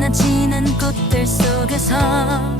지나치는 꽃들 속에서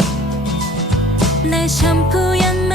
내 샴푸 연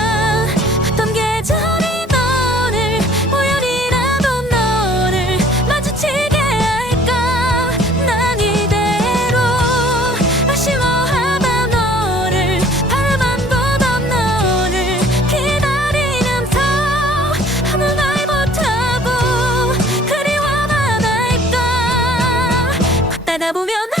살다 보면